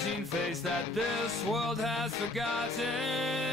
aging face that this world has forgotten.